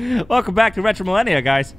Welcome back to Retro Millennia, guys.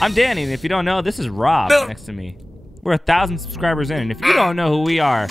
I'm Danny, and if you don't know, this is Rob No. next to me. We're a thousand subscribers in, and if you don't know who we are,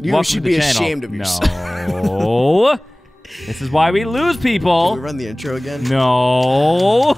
You welcome should to the be channel. ashamed of yourself. No. this is why we lose Can we people. run the intro again? No.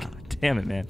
God damn it, man.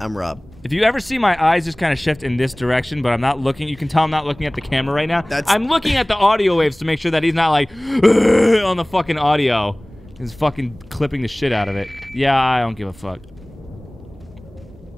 I'm Rob. If you ever see my eyes just kind of shift in this direction, but I'm not looking, you can tell I'm not looking at the camera right now. That's- I'm looking at the audio waves to make sure that he's not like on the fucking audio. He's fucking clipping the shit out of it. Yeah, I don't give a fuck.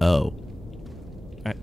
Oh. I,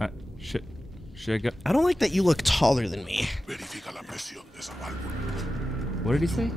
I, should, should I go? I don't like that you look taller than me. Verifica la presión de esa válvula. What did he say?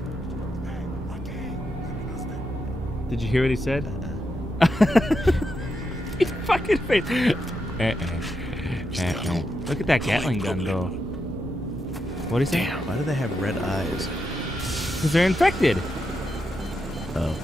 Did you hear what he said? Uh-uh. His fucking face. Eh, eh. Eh. Look at that Gatling gun, though. What did he say? Why do they have red eyes? Because they're infected. Oh.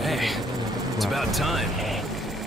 Hey, It's about time.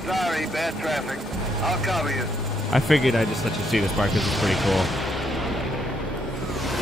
Sorry, bad traffic. I'll cover you. I figured I'd just let you see this part because it's pretty cool.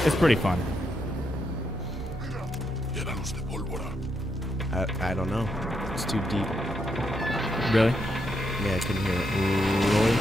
It's pretty fun. Llénalos de pólvora. I, I don't know. It's too deep. Really? Yeah, I couldn't hear it. Really?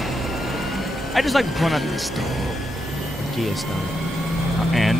I just like to point out Kia stone. Uh, and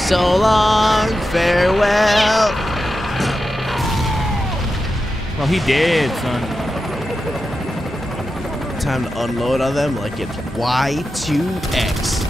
So long, farewell. well, he did, son. Time to unload on them like it's Y2X.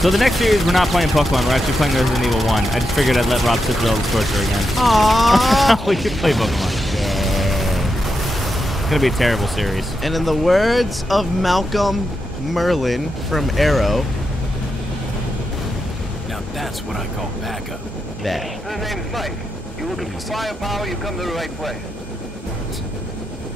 So the next series, we're not playing Pokemon. We're actually playing Resident Evil 1. I just figured I'd let Rob sit through all the torture again. Aww. we can play Pokemon. It's gonna be a terrible series. and in the words of Malcolm Merlyn from Arrow, Now that's what I call backup. that. The name's Mike. You looking for firepower, you come to the right place.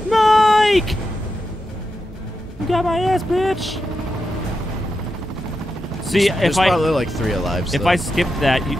Mike! You got my ass, bitch. See, There's if I probably like three alive. if still. I skip that, you,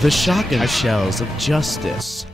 the shotgun shells of justice.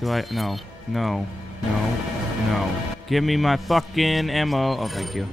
do I? No, no, no, no. Give me my fucking ammo. Oh, thank you.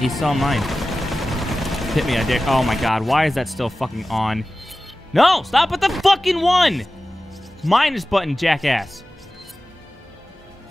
He saw mine. Hit me, I dick. Oh my god, why is that still fucking on? No, stop at the fucking one. Minus button, jackass.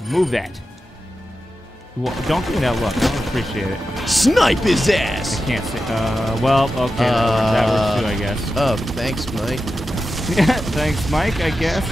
Move that. Wha- Don't give me that look. I don't appreciate it. Snipe his ass. I can't see. Uh, well, okay, that, works, that works too, I guess. Oh, thanks, Mike. Yeah, thanks, Mike. I guess.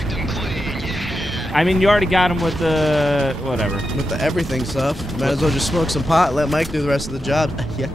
I mean, you already got him with the whatever. With the everything stuff, might as well just smoke some pot. Let Mike do the rest of the job. yeah.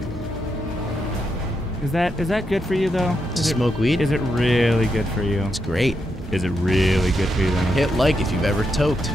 Is that is that good for you though? To it, smoke weed, is it really good for you? it's great. Is it really good for you though? Hit like if you've ever toked.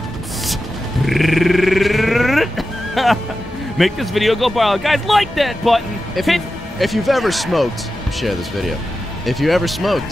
Make this video go viral, guys. Like that button. If Hit. you if you've ever smoked, share this video. If you ever smoked,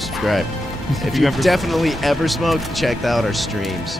subscribe. If you you've ever- definitely ever smoked, check out our streams.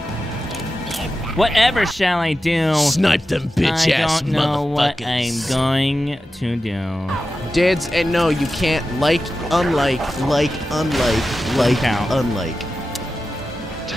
Whatever shall I do? Snipe them bitch I ass don't know what I'm going to do. Dids, and no, you can't like, unlike, like, unlike, like, count. unlike.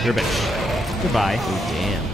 You're a bitch. Goodbye. Oh damn.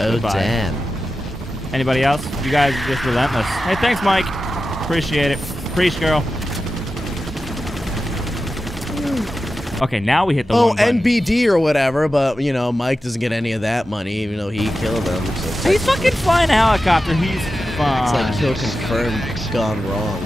Oh Goodbye. damn. Anybody else? You guys are just relentless. Hey, thanks, Mike. Appreciate it. Preach, girl. Okay, now we hit the Oh, one button. NBD or whatever, but you know, Mike doesn't get any of that money, even though he killed them. So He's fucking flying a helicopter. He's fine. it's like kill confirmed gone wrong.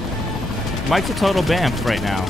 Mike's a total bamf right now.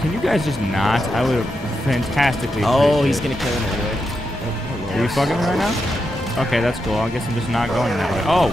Can you guys just not? I would fantastically. Oh, he's it. gonna kill him anyway. Are you fucking me right now? Okay, that's cool. I guess I'm just not going that way. Oh.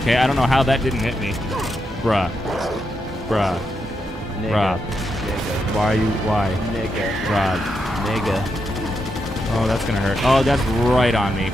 Okay, I don't know how that didn't hit me. Bruh. Bruh. Nigga. Rob. Nigga. Why are you? Why? Nigga. Rob. Nigga. Oh, that's gonna hurt. Oh, that's right on me.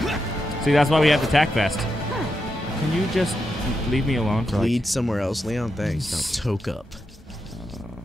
See, that's why we have the tack vest. Can you just leave me alone for like? Somewhere else, Leon. Thanks. Now toke up.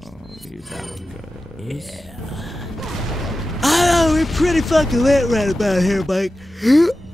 Oh, these apples. I know we're pretty fucking lit right about here, Mike.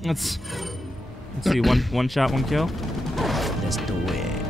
Let's let's see. One one shot, one kill. Let's do it.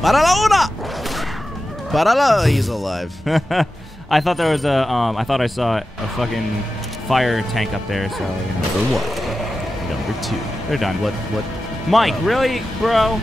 Para la una. Para la. He's alive. I thought there was a, um, I thought I saw a fucking fire tank up there, so, you know. Number one. Number two. They're done. What? What? Mike, really, bro?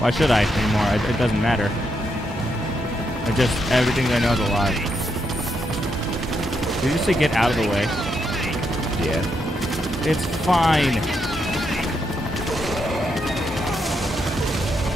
Why should I anymore? It, it doesn't matter. I just, everything I know is a lie. Did you just say get out of the way? Yeah. It's fine.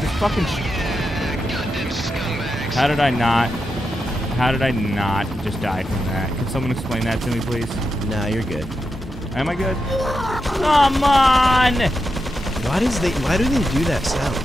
It's fucking. How did I not? How did I not just die from that? Can someone explain that to me, please? Nah, you're good. Am I good? Come on! Why does they? Why do they do that sound?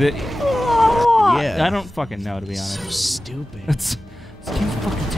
The, Yeah. I don't fucking know, to be honest. So stupid. It's, this game's fucking.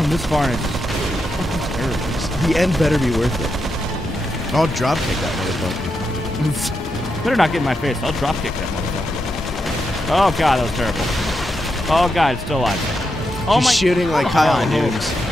Come this far and it's fucking terrible. The end better be worth it. I'll drop kick that motherfucker. Better not get in my face. I'll drop kick that motherfucker. Oh god, that was terrible. Oh god, it's still alive. Oh He's my shooting like Kyle on. Holmes.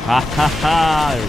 Ha ha ha! There we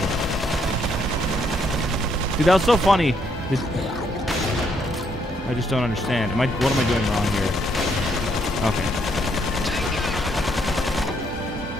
go. Dude, that was so funny. This- I just don't understand. Am I? What am I doing wrong here? Okay.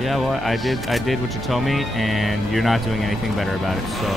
Yeah, well, I did. I did what you told me, and you're not doing anything better about it. So,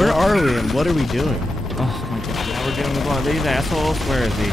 Where are we and what are we doing? oh my god, now we're dealing with one of these assholes. Where is he?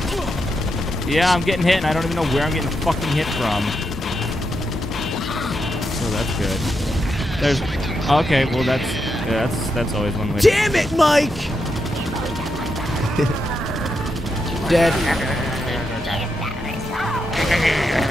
Yeah, I'm getting hit, and I don't even know where I'm getting fucking hit from. So that's good. There's. Okay, well that's yeah, that's that's always one way. to- Damn it, Mike! Dead.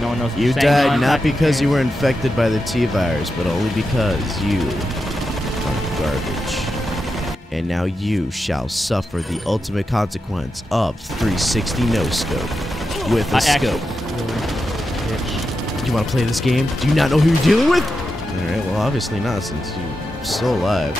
No one knows. You died no, not because you were infected by the T virus, but only because you are garbage. And now you shall suffer the ultimate consequence of 360 no scope with a I scope. You want to play this game? Do you not know who you're dealing with? All right, well, obviously not, since you're still alive.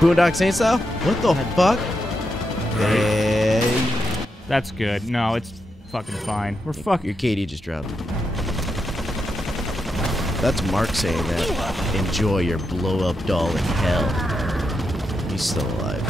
Boondock Saints, though? What the fuck? Hey, That's good. No, it's fucking fine. We're fucking. your KD just dropped. That's Mark saying that. Enjoy your blow up doll in hell. He's still alive.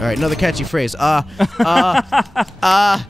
All right, another catchy phrase. Ah, ah, ah,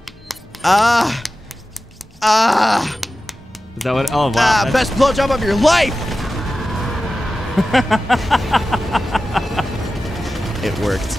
ah, ah, Is that what? Oh wow. ah. Best blowjob of your life. it worked.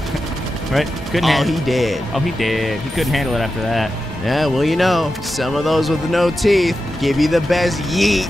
right? Couldn't Oh, he did. oh, he did. He couldn't handle it after that. Yeah, well, you know, some of those with no teeth give you the best yeet.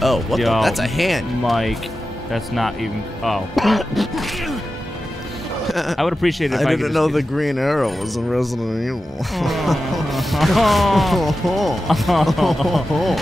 Oh, what the? That's a hand. Mike. That's not even. Oh. I would appreciate it if I, could just get- Green Arrow was in Resident Evil.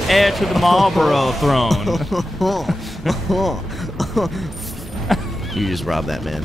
Heir to the Marlboro throne. you just robbed that man.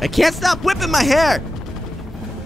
I can't stop whipping my hair.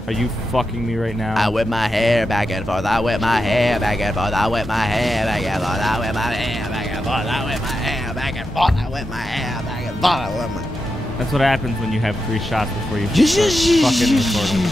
Are you fucking me right now? I whip my hair back and forth. I whip my hair back and forth. I whip my hair back and forth. I whip my hair back and forth. I whip my hair back and forth. I whip my hair back and forth. I whip my. That's what happens when you have three shots before you start fucking recording.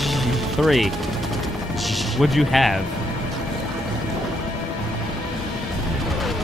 Three. What'd you have?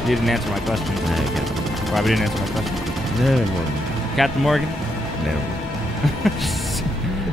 You didn't answer my question. Robbie didn't answer my question. No more. Captain Morgan? No.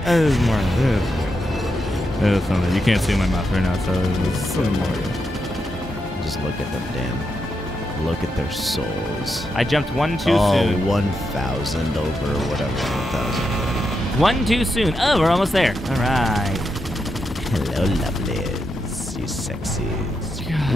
That is Morgan. That is something. You can't see my mouth right now, so it's Morgan. Just look at them, damn. Look at their souls. I jumped one too oh, soon. 1,000 over whatever. 1,000. One too soon. Oh, we're almost there. All right. Hello, lovelies. You sexy.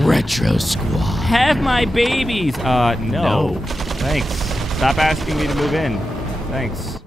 Retro Squad. Have my babies. Uh, no. No. Thanks. Stop asking me to move in. Thanks.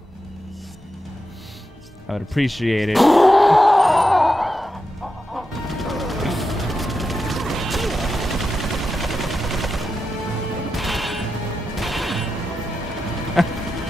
I would appreciate it.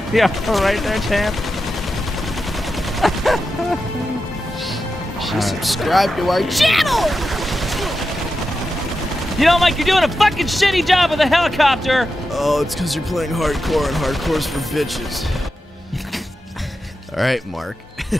yeah, right there, champ. Subscribe to our channel. You know, Mike, you're doing a fucking shitty job with the helicopter. Oh, it's because you're playing hardcore and hardcore's for bitches. All right, Mark.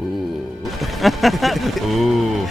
Ooh. Ooh.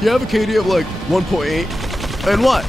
You have a KD of like 1.8. And what?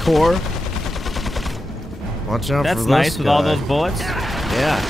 Core. Watch out That's for nice this with all those bullets. Yeah.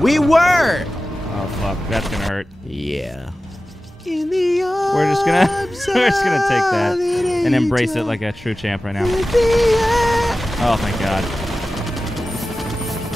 We were. Oh fuck, that's gonna hurt. Yeah. In the We're just gonna we're just gonna take that and embrace it like a true champ right now. Oh thank God.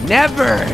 Never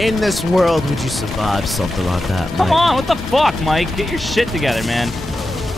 in this world would you survive something like that. Come Mike. on, what the fuck, Mike? Get your shit together, man.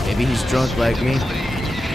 Maybe he's drunk like me.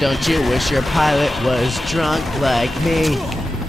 Don't you wish your pilot was drunk like me?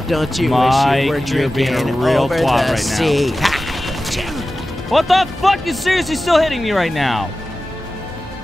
Don't you wish you were drinking a real over twat the right sea? Ha! What the fuck? You seriously still hitting me right now?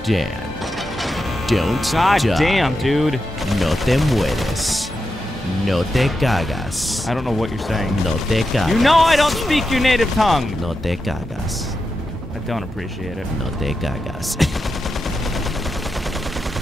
Dan, don't God die. damn, dude. No te mueres. No te cagas. I don't know what you're saying. No te cagas. You know I don't speak your native tongue. No te cagas. I don't appreciate it. No te cagas.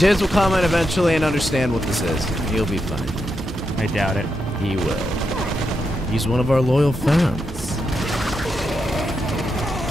Diz will comment eventually and understand what this is. He'll be fine. I doubt it. He will. He's one of our loyal fans.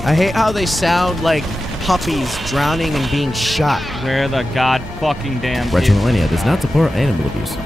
I hate how they sound like puppies drowning and being shot. Where the god fucking damn Retro is- Millennia does not support animal abuse.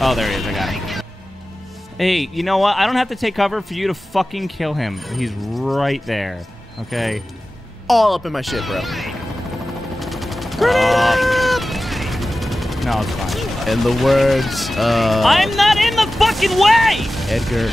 Oh, there he is. I got him. Hey, you know what? I don't have to take cover for you to fucking kill him. He's right there. Okay. All up in my shit, bro. Oh, No, it's fine. In the words of I'm not in the fucking way! Edgar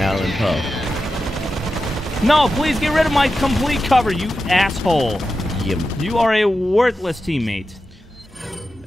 Allan Poe. No, please get rid of my complete cover, you asshole. Yim. You are a worthless teammate.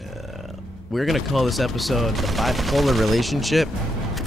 Uh, we're gonna call this episode the bipolar relationship,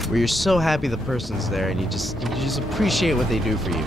where you're so happy the person's there and you just you just appreciate what they do for you.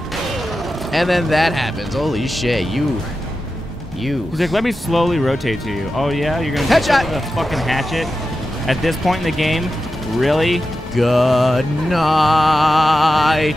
And then that happens. Holy shit, you, you. He's like, let me slowly rotate to you. Oh yeah, you're gonna Headshot! hit me fucking hatchet at this point in the game? Really? Good night.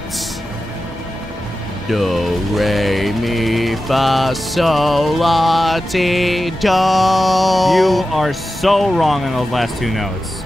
Do re mi fa sol la ti do. You are so wrong on those last two notes.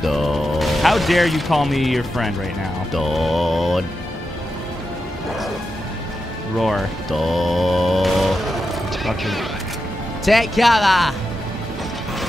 do How dare you call me your friend right now? do Roar. do. Fucking Take cover.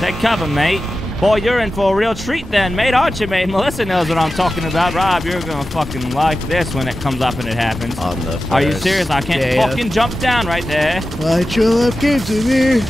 take cover, mate. Boy, you're in for a real treat then, mate, aren't you, mate? Melissa knows what I'm talking about. Rob, you're gonna fucking like this when it comes up and it happens. On the first Are you serious? I can't day of fucking jump down right there. My chill up came to me.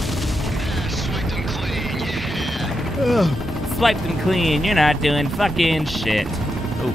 Swipe them clean. You're not doing fucking shit. Ooh.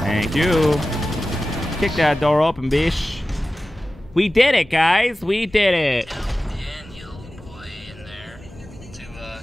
Thank you. Kick that door open, bish. We did it, guys. We did it. Daniel boy in there to uh,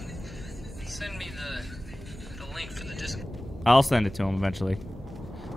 send me the the link for the Discord. I'll send it to him eventually.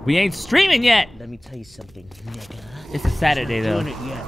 We ain't streaming yet. Let me tell you something, nigga. It's a Saturday though. Doing it yet.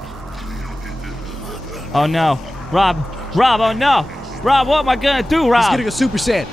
Oh no, Rob, Rob, oh no, Rob, what am I gonna do, Rob? He's Rob? getting a super saiyan.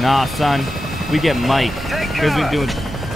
Nah, son, we get Mike. Cause we doing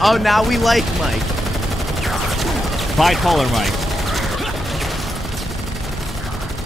Oh, now we like Mike. Bipolar Mike.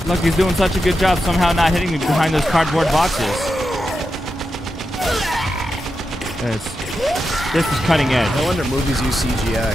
Look, he's doing such a good job somehow not hitting me behind those cardboard boxes. This, this is cutting edge. No wonder movies use CGI.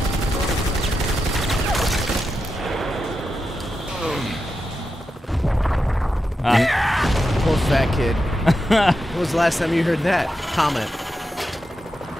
Ah, Poor fat kid. when was the last time you heard that? Comment.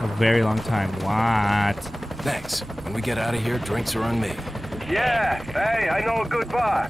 a very long time. What? Thanks. When we get out of here, drinks are on me. Yeah, hey, I know a good bar.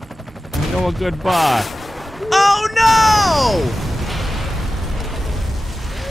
You know a good bar. Oh no!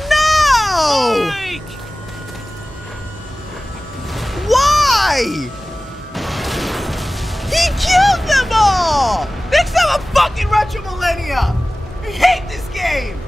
No! Why? He killed them all! Next time a fucking retro millennia! I hate this game!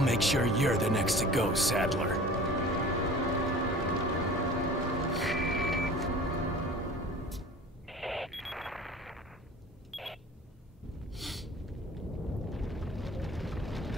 I'll make sure you're the next to go, Saddler.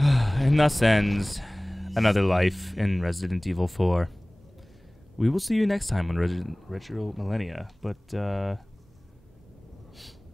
And thus ends another life in Resident Evil 4. We will see you next time on Regi- Retro Millennia, but uh,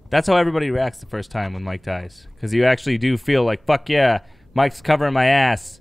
that's how everybody reacts the first time when Mike dies. Because you actually do feel like, fuck yeah, Mike's covering my ass.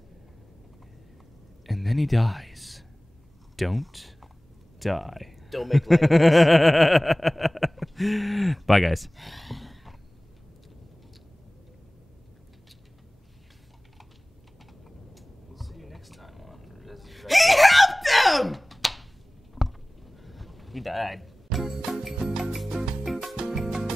And then he dies. Don't die. Don't make light. Bye, guys. He helped him! He died.